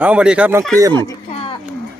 เอาสวัสดีครับน้องครีมสวัสดีค่ะ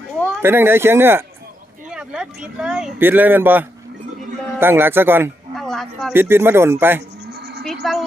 โอ้ยเป็นยังไงเคียงเนื้อเงียบเลยปิดเลยปิดเลยเป็นบ่ปิดเลยตั้งหลักซะก่อน ตั้งรักก่อนปิดปิดมาโดนไป ปิดบาง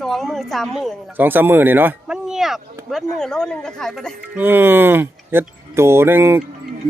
สองมือสามมือนี่แหละสองสามมือนี่เนาะมันเงียบเบิดมือโลนึงก็ขายไปได้อืมเฮ็ดตัวหนึง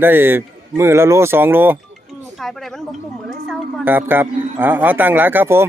ได้มือละโลสองโล อืมขายไปได้มันบ่คุ้มก็เลยเศร้าก่อนครับครับเอาเอาตั้งหลักครับผม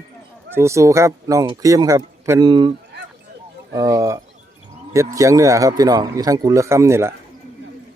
สู้ๆครับน้องครีมครับเพิ่นเอ่อ เฮ็ดเคียงเนื้อครับพี่น้องอยู่ทางกุลคำนี่ล่ะ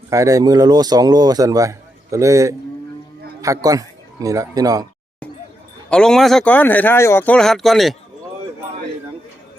ขายได้มือละโลสองโลว่าซั่นว่าก็เลยพักก่อนนี่ล่ะพี่น้องเอาลงมาซะก่อนให้ทายออกโทรทัศน์ก่อนนี่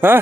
ฮะ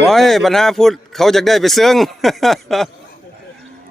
โอ้ยบรรหาพูดเขาจะได้ไปเซื้อง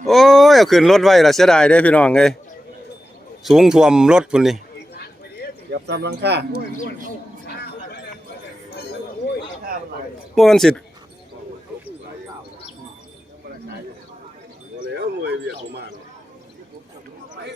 โอ้ยเอาขึ้นรถไว้ล่ะเสียดายเด้พี่น้องเอ้ยสูงท่วมรถพุ่นนี่เก็บซ้ำหลังคาพวกมันสิ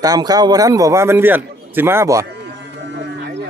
ตามข่าวว่าท่านบอกว่ามันเวียดสิมาบ่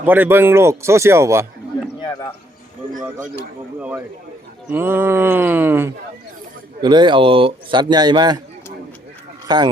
บ่ได้เบิ่งโลกโซเชียลบ่อย่างเงี้ยละเบิ่งว่าเขาอยู่เมื่อไว้อืมก็เลยเอาสัตว์ใหญ่มาข้าง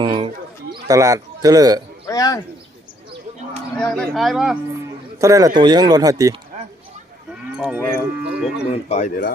ตลาดเทเลอร์ไปยังไปยังได้ขายปะเท่าได้ละตัวอยังรถฮอดติห้องว่าหกหมื่นไปเดี๋ยวละ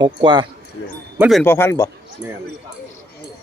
หกกว่า มันเป็นพอพันธุ์บ่แม่น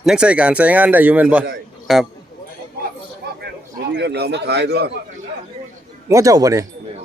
ยังใช้การใช้งานได้อยู่แม่นบ่ครับบ่มีเงินเอามาขายตัวงัวเจ้าบ่นี่แม่น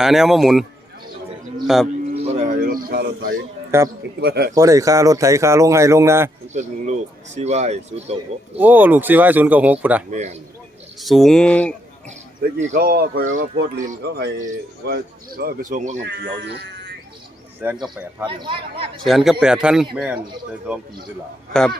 หาแนวมาหมุน ครับบ่ได้ให้รถค่ารถไถครับบ่ได้พอได้ค่ารถไถค่าลงให้ลงนามันเป็นลูกซีไว้สูโตะโอ้ลูกสิว่าศูนย์กับหกพุ่นน่ะแม่นสูงตะกี้เขาคอยว่าโพดลินเขาให้ว่าเขาให้ไปส่งว่าของเขียวอยู่ แสนก็8,000แสนกับแปดพันแม่นได้สองปีขึ้นละครับ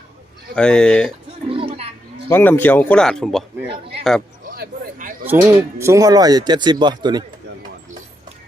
ไอ้วังน้ำเขียวโคราชพุ่นบ่แม่นครับ สูงสูงห้าร้อยเจ็ดสิบบ่ตัวนี้ ยันฮอดอยู่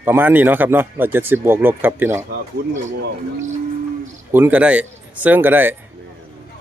ประมาณนี้เนาะครับเนาะร้อยเจ็ดสิบบวกลบครับพี่น้องถ้าคุณนี่บ่เอาแม่นขุนก็ได้เซิงก็ได้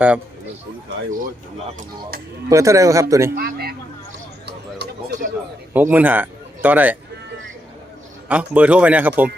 ครับมันคุณขายโอ้ยชนะผมบ่เอาเปิดเท่าไหร่ครับตัวนี้ไปหกสิบห้าหกหมื่นห้าต่อได้ เอาเบอร์โทรไปเนี่ยครับผม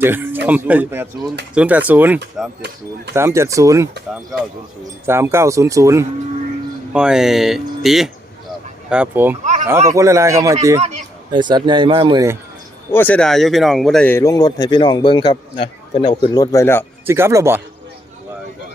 เจอทำศูได้นย์แปดศูนย์ศูนย์แปดศูนย์สามเจ็ดศูนย์สามเจ็ดศูนย์สามเก้าศูนย์ศูนย์สามเก้าศูนย์ศูนย์ห้อยตีครับครับผมเอาขอบคุณหลายๆครับห้อยตีไอสัตว์ใหญ่มากมือนี่โอ้เสียดายอยู่พี่น้องบ่ได้ลงรถให้พี่น้องเบิ่งครับนะเพิ่นเอาขึ้นรถไว้แล้วสิกลับแล้วบ่ว่าจัง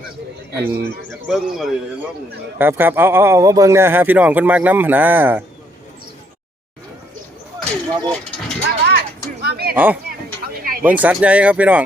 อันอยากเบิ้งมาเลยอยากเบิ้งครับครับเอาเอาเอามาเบิ่งเนี่ยฮะพี่น้องเพิ่นมักน้ำนะเอา เบิ่งสัตว์ใหญ่ครับพี่น้อง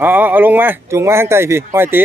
เอาเอาเอาลงมา จุงมาข้างใต้พี่ห้อยติ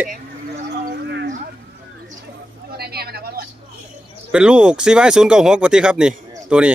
เป็นลูกซีไว้ศูนย์เก้าหกปฏิครับนี่ ตัวนี้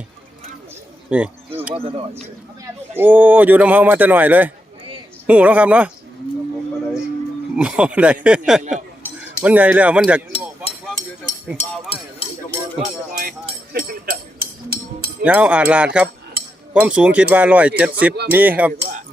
นี่ซื้อว่าจะหน่อยโอ้ อยู่น้ำเฮามาแต่หน่อยเลยหูเนาะครับเนาะผมไปเลยมองได้มันใหญ่แล้วมันอยากเงาอาดลาดครับ ความสูงคิดว่าร้อยเจ็ดสิบมีครับ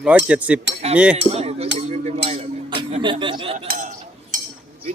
ร้อยเจ็ดสิบมี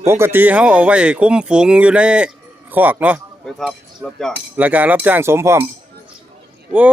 ปกติเขาเอาไว้คุ้มฝูงอยู่ในคอกเนาะไปทับรับจ้างราคารับจ้างสมพร้อม โอ้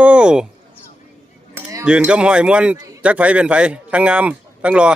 ยืนกำห้อยม้วนจักไผเป็นไผทั้งงาม ทั้งรอ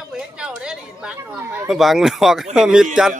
บังนอกมิดจัด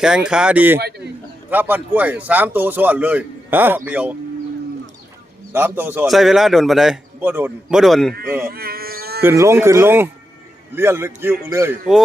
แข้งขาดี รับปันกล้วยสามตัวซ้อนเลยฮะรอบเดียว สามตัวซ้อนใส่เวลาโดนปานใดบ่โดนบ่โดนเออขึ้นลงขึ้นลง เลี้ยนลึกยิ้วเลยโอ้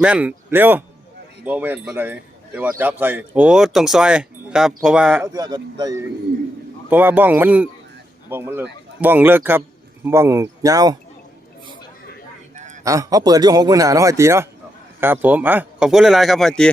แม่นเร็วบ่แม่นบันไดแต่ว่าจับใส่โอ้ต้องซอยครับ เพราะว่าแล้วเทื่อก็ได้เพราะว่าบ้องมันบ้องมันเลิกบ้องเลิกครับ บ้องยาวเอาเขาเปิดอยู่หกหมื่นหาเนาะห้อยตีเนาะครับผมอะขอบคุณหลายๆครับห้อยตี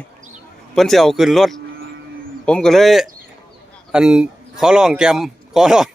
เพิ่นสิเอาขึ้นรถผมก็เลย อัน ขอร้องแกมขอร้อง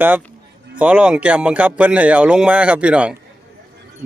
ครับ ขอร้องแกมบังคับ เพิ่นให้เอาลงมาครับพี่น้อง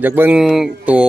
อยากเบิ่งตัว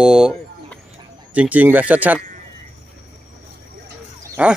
จริง ๆ แบบชัดๆอะ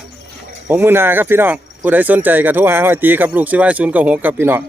หกมื่นหาครับพี่น้องผู้ใดสนใจก็โทรหาห้อยตีครับลูกสิไว้ศูนย์ก้าหกครับพี่น้อง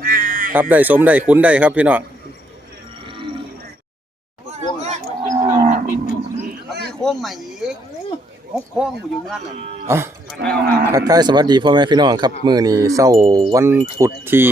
ครับได้สมได้คุณได้ครับพี่น้องมีโค้งใหม่อีก หกโค้งอยู่นั่นน่ะอ๋อทักทายสวัสดีพ่อแม่พี่น้องครับมื้อนี้เช้าวันพุธที่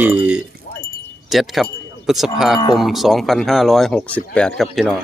7ครับพฤษภาคม 2568 ครับพี่น้อง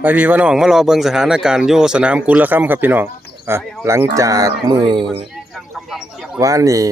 ไปพี่พี่น้องมารอเบิ่งสถานการณ์อยู่สนามกุลค่ำครับพี่น้องอะหลังจากมือว่านนี่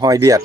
หอยเบียด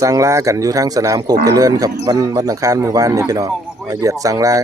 สั่งลากันอยู่ทางสนามโคกเจริญครับวันวันอังคารมือวานนี่พี่น้องหอยเบียดสั่งลา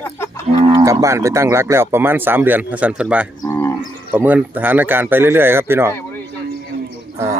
กลับบ้านไปตั้งรักแล้วประมาณ 3 เดือนว่าซั่นเพิ่นว่าประเมินสถานการณ์ไปเรื่อยๆครับพี่น้องอ่า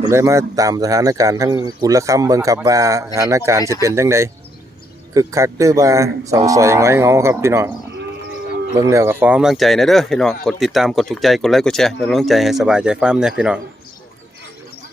ก็เลยมาตามสถานการณ์ทั้งกุลค่ำเบิ่งครับว่าสถานการณ์สิเป็นจังไดคึกคักหรือว่าเศร้าซอยหงอยเหงาครับพี่น้องเบิ่งแล้วก็ขอกำลังใจนะเด้อพี่น้องกดติดตามกดถูกใจกดไลค์กดแชร์เป็นกำลังใจให้สบายใจฟาร์มเนี่ยพี่น้อง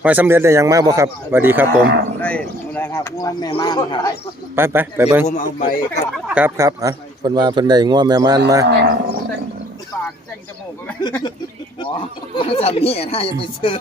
ห้อยสำเร็จได้ยังมากบ่ครับสวัสดีครับผมได้อะไรครับงัวแม่ม่านครับไปไปไปเบิ่งดี๋ยวผมเอาใบครับครับครับอะเพิ่นว่าเพิ่นได้งัวแม่ม่านมาอ๋อมันสามีน่าจะไปซื้อ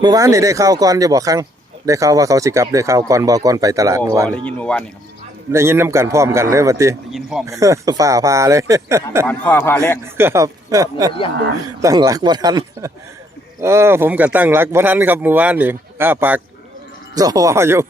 เมื่อวานนี่ได้ข่าวก่อนอยู่บ่ครั้งได้ข่าวว่าเขาสิกลับได้ข่าวก่อนบ่ก่อนไปตลาดเมื่อวานได้นี่ยินเมื่อวานนี่ครับได้ยินนํกันพร้อมกันเลยว่าติได้ยินพร้อมกันฟ้าพาเลยปานฟ้าพาแรกครับตั้งหลักบ่ทันเออผมก็ตั้งหลักบ่ทันครับเมื่อวานนี่อ้าปากซอวาอยู่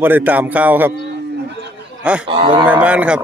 บ่ได้ตามข่าวครับ อะเบิ่งแม่ม่านครับ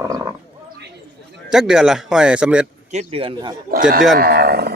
จักเดือนละห้อยสำเร็จเจ็ดเดือนครับเจ็ดเดือน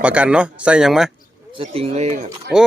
ประกันเนาะใส่หยังมาสติงเลยครับโอ้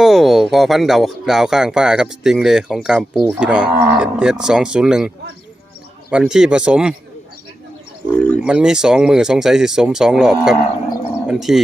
พอพันดาวดาวข้างฟ้าครับสติงเลยของกามปูพี่น้องเจ็ดสองศูนย์หนึ่งวันที่ผสม มันมีสองมือสงสัยสิสมสองรอบครับ วันที่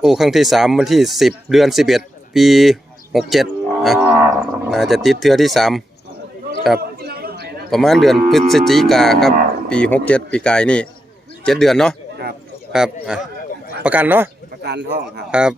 โอ้ครั้งที่สามวันที่สิบเดือนสิบเอ็ดปีหกเจ็ดอะน่าจะติดเทือที่สาม ครับ ประมาณเดือนพฤศจิกาครับ ปีหกเจ็ดปีกายนี่เจ็ดเดือนเนาะครับครับอะประกันเนาะประกันท้องครับครับ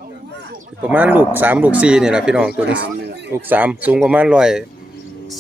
ประมาณลูกสามลูกสี่นี่แหละพี่น้องตัวนี้สามนี่แหละลูกสามสูงประมาณร้อย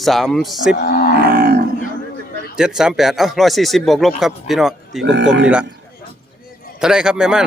สามสิบเจ็ดสามแปดเอ้าร้อยสี่สิบบวกลบครับพี่น้องตีกลมๆนี่ละเท่าไรครับแม่ม่าน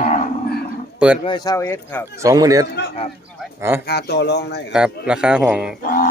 เปิดด้วยเช่าเอสครับสองหมื่นเอ็ดครับอ๋อราคาตัวรองได้ครับ ราคาห้อง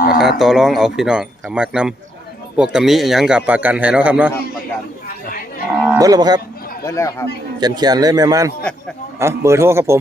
ราคาต่อรองเอาพี่น้องถ้ามักนำพวกตำหนี้อหยังกับประกันให้เนาะครับเนาะครับประกันเบิร์ดแล้วบ่ครับได้แล้วครับเขียนเขียนๆเลยแม่ม่านเอาเบอร์โทรครับผม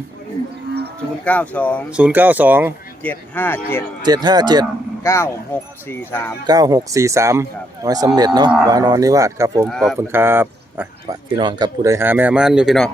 ศูนย์เก้าสองศูนย์เก้าสองเจ็ดห้าเจ็ดเจ็ดห้าเจ็ดเก้าหกสี่สามเก้าหกสี่สามครับน้อยสำเร็จเนาะวานอนนิวาสครับผมครับขอบคุณครับอะฝากพี่น้องครับผู้ใดหาแม่ม่านอยู่พี่น้อง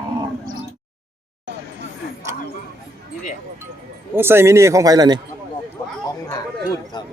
โอ้ใส่มินิของไผล่ะนี่ของหาพูดครับ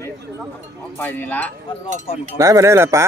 ไปนี่ละวันรอบก่อนของได้มาได้ละปะ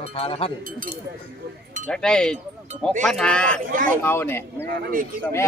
ราคาละพันอยากได้หกพันหาของเอาเนี่ย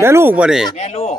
แม่ลูกบ่นี่แม่ลูก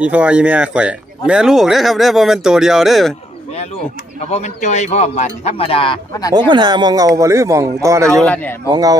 อีพ่ออีแม่ข่อย แม่ลูกเด้อครับเด้อบ่แม่นตัวเดียวเด้อแม่ลูกกระเพาะมันจอยพร้อมบัดธรรมดามันผมปัญหามองเอาบ่หรือมองต่อได้อยู่มองเอา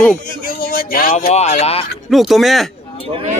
ลูกบ่บ่อะละลูกตัวแม่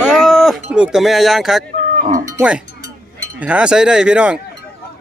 เออลูกตัวแม่ย่างคักห่วยหาใส่ได้พี่น้อง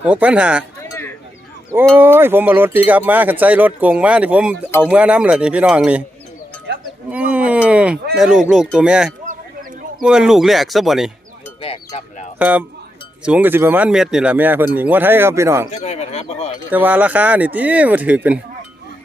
หกปัญหาโอ้ยผมมารถปีกลับมาขันใส่รถกงมาที่ผมเอาเมื่อน้ำเลยนี่พี่น้องนี่อืมแม่ลูกลูกตัวแม่ว่ามันลูกแรกซะบ่นี่ลูกแรกจับแล้วครับสูงก็สิประมาณเมตรนี่แหละแม่เพิ่นนี่งวดไทยครับพี่น้องแต่ว่าราคานี่ติบ่ถือเป็น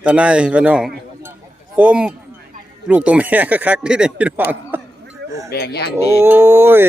ตาในายพี่น้องโคมลูกตัวแม่คักๆนี่เด้พี่น้อง ลูกแดงย่างโอดี้ย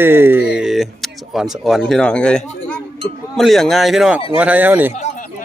สะอ่อนสะอ่อนพี่น้องเอ้ยมันเลี้ยงง่ายพี่น้องงัวไทยเฮานี่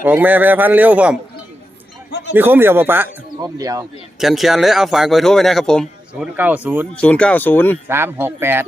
ออกแม่แพร่พันธุ์เร็วพร้อมมีคมเดียวบ่ปะคมเดียวแขนๆเลยเอาฝากเบอร์โทรไว้นะครับผมศูนย์เก้าศูนย์090สามหกแปด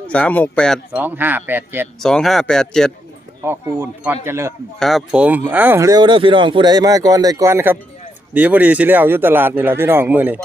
368สองห้าแปดเจ็ด2587พ่อคูณพรเจริญครับผมเอ้าเร็วเด้อพี่น้องผู้ใดมาก่อนได้ก่อนครับ ดีบ่ดีสิแล้วอยู่ตลาดนี่ล่ะพี่น้องมื้อนี้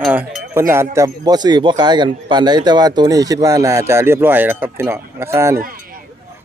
อ่าเพิ่นอาจจะบ่ซื้อบ่ขายกันปานใดแต่ว่าตัวนี้คิดว่าน่าจะเรียบร้อยแล้วครับพี่น้องราคานี่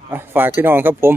อะฝากพี่น้องครับผม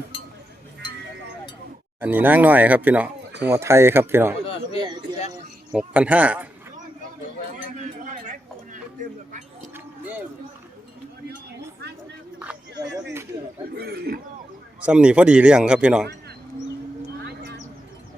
อันนี้นางน้อยครับพี่น้องงัวไทยครับพี่น้อง6,500ซ้ำหนีพอดีเลี้ยงครับพี่น้อง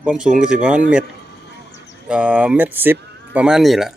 ความสูงก็สิประมาณเม็ดเอ่อเม็ดสิบประมาณนี้แหละ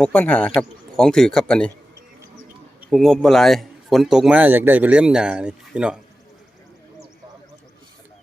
หกปัญหาครับ ของถือครับอันนี้ผู้งบบหลายฝนตกมาอยากได้ไปเลี้ยมหญ้านี่พี่น้อง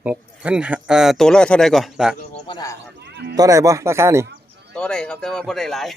หกพันเอ่อตัวละเท่าใดก่อนละผมปัญหาครับตัวใดบ่ราคานี่ต่อได้ครับแต่ว่าบ่ได้หลาย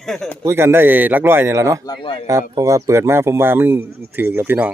คุยกันได้หลักร้อยนี่แหละเนาะหลักร้อยครับเพราะว่าเปิดมาผมว่ามันถือแล้วพี่น้อง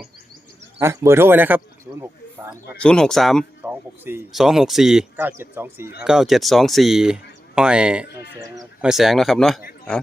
อะเบอร์โทรไว้นะครับศูนย์หกสามครับ0 6 3สองหกสี่2 6 4เก้าเจ็ดสองสี่ครับ9 7 2 4ห้อยไม่แซงครับห้อยแสงเนาะครับเนาะอะ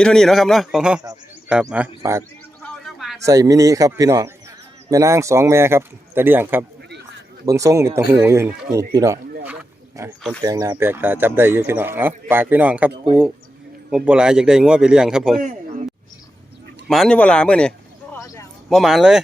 มีเท่านี้เนาะครับเนาะของเขาครับครับอะฝากใส่มินิครับพี่น้องแม่นางสองแม่ครับตะเลี่ยงครับเบิ้งทรงเป็นตะหูอยู่นี่นี่พี่น้องอะคนแปลงหน้าแปลกตาจับได้อยู่พี่น้องเนาะฝากพี่น้องครับปูงบโบราณอยากได้งัวไปเลี้ยงครับผมหมานอยู่บ่ลาเมื่อนี่บ่หมานเลย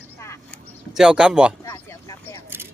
จะเอากลับบ่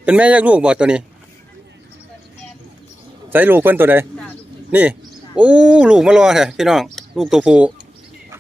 เป็นแม่แยกลูกบ่ตัวนี้ใส่ลูกเพิ่นตัวใดนี่โอ้ลูกมารอแท้พี่น้อง ลูกตัวผู้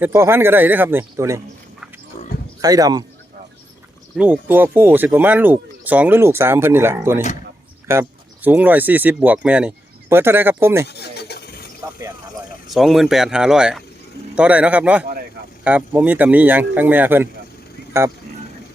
เฮ็ดพ่อพันธุ์ก็ได้เด้อครับนี่ตัวนี้ไข่ดำลูกตัวผู้สิประมาณลูกสองหรือลูกสามเพิ่นนี่แหละตัวนี้ ครับสูงร้อยสี่สิบบวกแม่นี่ เปิดเท่าไหรครับผมนี่ตั้งแปดห้าร้อยครับสองหมื่นแปดห้าร้อยต่อได้เนาะครับเนาะก็ได้ครับครับบ่มีตำหนี้ยังทั้งแม่เพิ่นครับ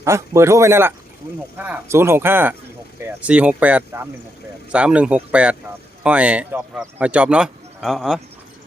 อะเบอร์โทรไว้นั่นละศูนย์หกห้าศูนย์หกห้าสี่หกแปดสี่หกแปดสามหนึ่งหกแปดสามหนึ่งหกแปดครับห้อย จอบครับห้อยจอบเนาะ เอาเอา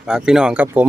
ฝากพี่น้องครับผม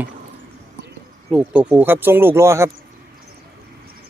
ลูกตัวผู้ครับทรงลูกรอครับ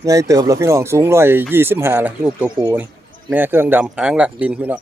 ไงเติบแล้วพี่น้องสูงร้อยยี่สิบห้าละลูกตัวผู้นี่แม่เครื่องดำหางลักดินพี่น้อง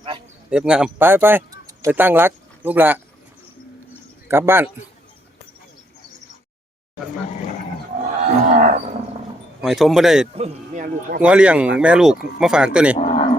เรียบงามไปไปไปตั้งรักลูกละกลับบ้านหอยทมเพิ่นได้แม่ลูกงัวเลี้ยงแม่ลูกมาฝากตัวนี้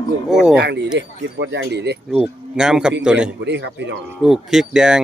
ลูกโอ้บดย่างดีดิกินบดย่างดีดิลูกงามครับตัวนี้บุรีครับพี่น้องลูกพริกแดง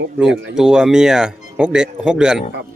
หกเดืลูอนกอายุตัวเมียหกเดหกเดือนครับ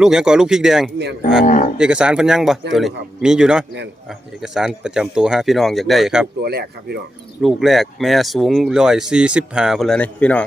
ลูกหยังก่อลูกพริกแดงแม่นอะเอกสารเพันยังบ่ตัวนี้ยังครับมีอยู่เนาะแม่นอะเอกสารประจำตัวฮะพี่น้องอยากได้ครับลูกตัวแรกครับพี่น้องลูกแรกแม่สูงร้อยสี่สิบห้าคนแล้วนี่พี่น้อง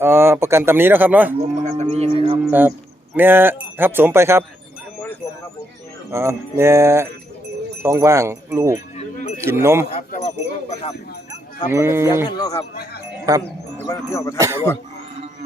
เอ่อประกันตำนี้เนาะครับเนาะรวมประกันตำนี้ยังไงครับครับ แม่ทับสมไปครับอ่าแม่ท้องว่างลูกกินนม ครับแต่ว่าผมก็ทำครับอืมเสียเงินเนาะครับครับ แต่ว่าที่เราประทำเอารถ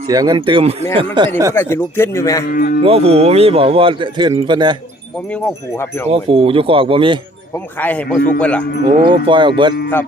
เสียเงินตืมแม่นมันไปนี่มันก็จะรูปเท่นอยู่แม่งัวผูมีบอกว่าเถื่อนเพิ่นนะผมมีง้อผูครับพี่น้องงัวผูอยู่คอกบ่มี ผมขายให้บ่ทุกเบิดล่ะโอ้ปล่อยออกเบิดครับ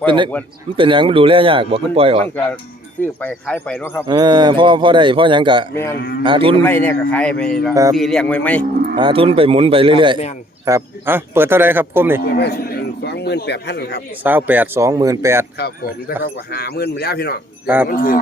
เป็นปล่อยออกเบิดมันเป็นหยังมันดูแลยากบ่คือปล่อยออกมันก็ซื้อไปขายไปเนาะครับเออพอพอได้พอหยังก็แม่นหาทุนมีกำไรเนี่ยก็ขายไปแล้วครับที่เลี้ยงไว้ไหมหาทุนไปหมุนไปเรื่อยแม่นๆครับอะเปิดเท่าไหร่ครับคมนี่เปิดไว้สองหมื่นแปดพันครับ28 28ครับผมแต่เขาก็หาหมื่นไปแล้วพี่น้องครับเดี๋ยวมันถือ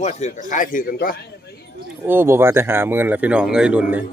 งวดถือกับขายถือกันก็โอ้บ่ว่าแต่หาหมื่นละพี่น้องเอ้ยรุ่นนี้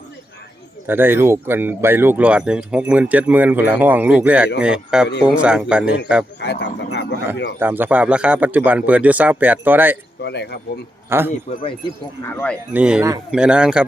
ถ้าได้ลูกกันใบลูกหลอดนี่หกหมื่นเจ็ดหมื่นผลละห้องลูกแรกนี่ครับโครงสร้างปันนี่ครับขายตามสภาพแล้วครัอะบพี่น้องตามสภาพราคาปัจจุบันเปิดอยู่28ต่อได้ตัวไหนครับผมอะนี่เปิดไว้ที่พกหาร้อยนี่แม่นางครับ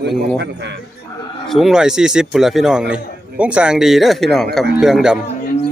หมื่นหกพันหาสูง140พุ่นละพี่น้องนี่โครงสร้างดีเด้อพี่น้องครับเครื่องด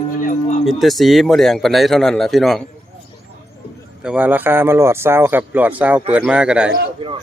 ำมีแต่สีบ่แดงปานใดเท่านั้นล่ะพี่น้อง แต่ว่าราคามาหลอดเศร้าครับหลอดเศร้าเปิดมาก็ได้พี่น้อง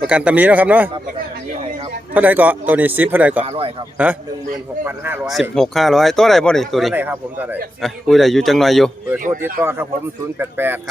ประกันตำนี้เนาะครับเนาะรับประกันอันนี้ให้ครับเท่าใดเกาะตัวนี้10เท่าใดเกาะห้าร้อยครับฮะหนึ่งหมื่นหกพันห้าร้อย16 500ตัวใดบ่นี่ตัวนี้ไหนครับผมตัวไหนอะคุยได้อยู่จังหน่อยอยู่เปิดโทษติดต่อครับผมศูนย์แปดแปดครั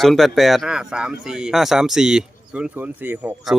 088ห้าสามสี่534ศูนย์ศูนย์สี่หกครับ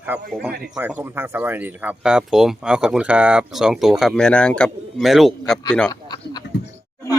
0046ครับผมห้อยคมทางสวัสดินครับครับผมเอาขอบคุณครับสองตัวครับแม่นางกับแม่ลูกครับพี่น้อง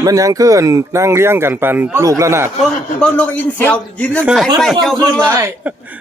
มันยังขึ้นนั่งเลี้ยงกันปันลูกละนาดเบิ่งเบิ่งนกอินเสียวยืนน้ำสายไฟเจ้าเบิ่งว่า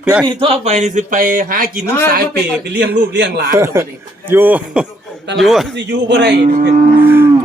ไม่มีทั่วไปนี่สิไปหากินน้ำสายเปรย์ไปเลี้ยงลูกเลี้ยงหลานตัวนี้อยู่ตอลายู่ดที่สิอยู่บ่ได้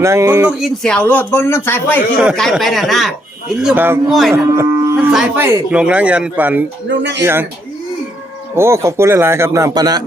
นั่งเบิ่งนกอินเสียวรถเบิ่งน้ำสายไฟที่รถไกลไปน่ะนะเห็นอยู่ครับง่อยน่ะน้ำสายไฟนงนั่งยันปันนกนั่งอิหยัง โอ้ขอบคุณหลายๆครับน้ำปะนะ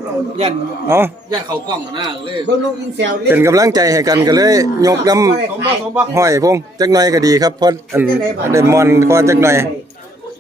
ยันเอ๋อยันเขากล้องกันหน้าเลยเบิ่งนกอินเสียวเป็นกำลังใจให้กันก็เลยยกน้ำห้อยพงจักหน่อยก็ดีครับเพราะอันได้มอนพอจักหน่อย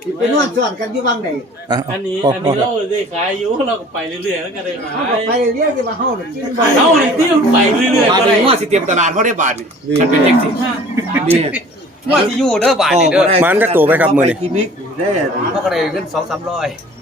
สิไปนวดส่วนกันอยู่บางใดอะอันนี้พออันพอนี้เราได้ขายอยู่เราก็ไปเรื่อยๆแล้วก็ได้ขาเฮายก็ไปเรื่อยๆที่ว่าเฮาน่ะกินบ่เอานี่ที่ไปเรื่อยๆมาก็ถึได้งว่าสิเตรียมตลาดเขาได้บาทนี่มันเป็นยังสิว่าสิอยู่เด้อบาทนี่เด้อมันจักตัวไปครับมื้อนี้เขาก็ได้เงินสองสามร้อยใ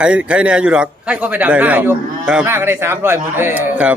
ครใครแน่อยู่ดอก ใครก็ไปดำหน้าอยู่ครับ หน้าก็ได้สามร้อยหมดเลยครับ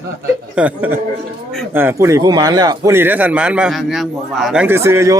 อ่าผู้นี้ผู้หมานแล้ว ผู้นี้ได้สันหมานมาย่างบ่หวานนั่งคือซื้อๆอยู่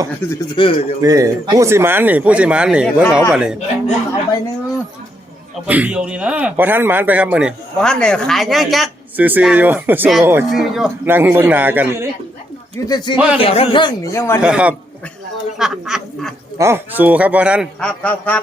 นี่ ผู้สิหมานนี่ ผู้สิหมานนี่เบิ่งเอาบัดนี้เอาไปหนึงเอาไปเดียวนี่นะพอท่านหมานไปครับมื้อนี้บ่ทันได้ขายย่างจักซื้อๆอยู่โซโลซื้ออยู่นั่งเบิ่งหน้ากันอยู่แต่ซื้อในแก้วทั้งเทิงนี่ยังว่าครับ เอ้าสู้ครับพ่อท่านครับครับครับ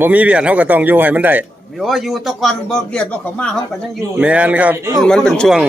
บ่มีเวียดเฮาก็ต้องอยู่ให้มันได้โยอยู่แตะกอนบ่เบียดบ่เข้ามาเฮาก็ยังอยู่แม่นครับ มันเป็นช่วง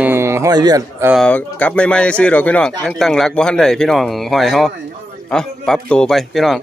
ห้อยเวียดเอ่อกลับใหม่ๆซื้อดอกพี่น้องยังตั้งหลักบ่ทันได้พี่น้องห้อยเฮาเอ้าปรับตัวไปพี่น้อง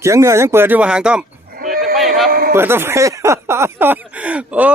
เขียงเนื้อยังเปิดอยู่บ่หางต้อมเปิดจะไปครับเปิดตะไฟโอ้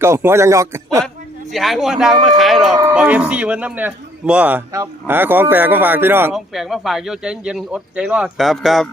เก่าหัวยังยอกวัดสิหาหัวดังมาขายหรอกบอกเอฟซีวันน้ำเนี่ย บ่ครับหาของแปลกมาฝากพี่น้อง ของแปลกมาฝากโยใจเย็นอดใจรอดครับครับ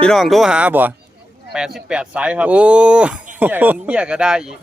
พี่น้องโทรหาบ่88สายครับโอ้เมียกันเมียก็ได้อีก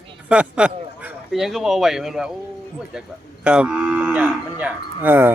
เป็นหยังก็บ่เอาไว้เพิ่นว่าโอ้ยจักว่าครับ มันยากมันยากเออ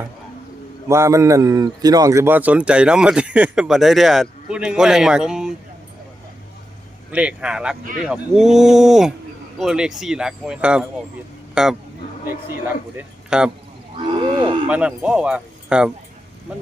ว่ามันนั่นพี่น้องสิบ่สนใจนำบัดนี้บัดได้แท้ผู้หนึงคนแห่งมักผมเลข5หลักอยู่เด้ครับอู้โอ้เลข4หลักโอ้ยครับหาหลักผิดครับเลข4หลักอยู่เด้ครับ โอ้ปานนั้นบ่ว่าครับ มัน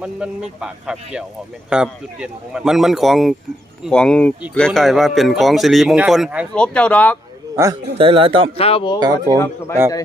มันมันมีปากขับเกี่ยวเหรอแม่ครับ จุดเด่นของมันมันมันของของอีกคล้ายๆว่าเป็นของสิริมงคลหางลบเจ้าดอกอะใจหลายต้อมครับผมครับผมสบายครับใจ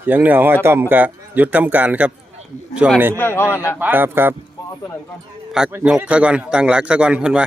เขียงเหนือห้อยต้อมก็หยุดทำการครับ ช่วงนี้เรื่องเขาหั่นล่ะครับครับเอาตัวนั้นก่อนพักยกซะก่อนตั้งหลักซะก่อนเพิ่นว่า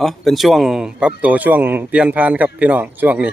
อ๋อเป็นช่วงปรับตัวช่วงเปลี่ยนผ่านครับพี่น้องช่วงนี้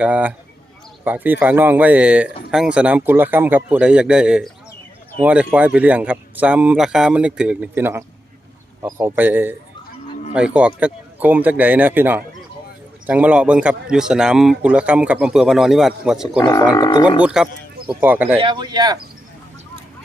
ก็ ฝากพี่ฝากน้องไว้ทั้งสนามกุลค่ำครับ ผู้ใดอยากได้งัวได้ควายไปเลี้ยงครับซ้ำราคามันนึกถึกนี่พี่น้องเอาเขาไปไปคอกจักโคมจักใดนะพี่น้องจังมาเลาะเบิ่งครับอยู่สนามกุลค่ำครับอำเภอวานอนนิวาสจังหวัดสกลนครกับทุกวันพุธครับพบพอกันได้เอียพวกเอีย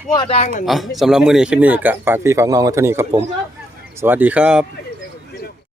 หัวดังนั่นอ๋อสำหรับมื้อนี้คลิปนี้ก็ฝากพี่ฝากน้องไว้เท่านี้ครับผม สวัสดีครับส